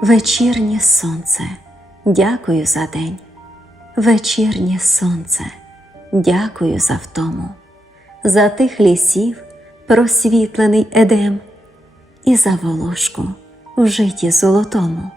Вечірнє сонце, дякую за день. Вечірнє сонце, дякую за втому, за тих лісів, просвітлений едем, і за волошку в житті золотому,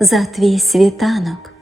за твій світанок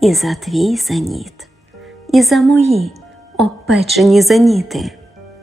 і за твій заніт, і за мої обпечені заніти,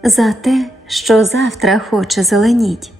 за те, що завтра хоче зеленіть,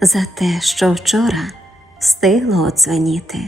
за те, що вчора стигло оцвеніти,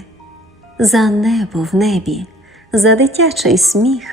за небо в небі, за дитячий сміх,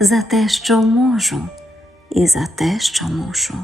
за те, що можу, і за те, що мушу.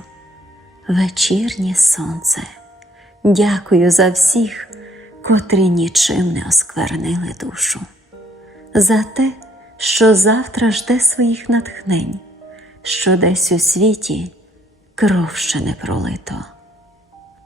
Вечірнє сонце, дякую за всіх, котрі нічим не осквернили душу, за те, що завтра жде своїх натхнень, що десь у світі кров ще не пролито.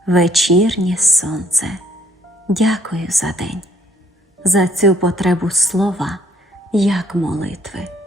Вечірнє сонце, дякую за день, за цю потребу слова, як молитви.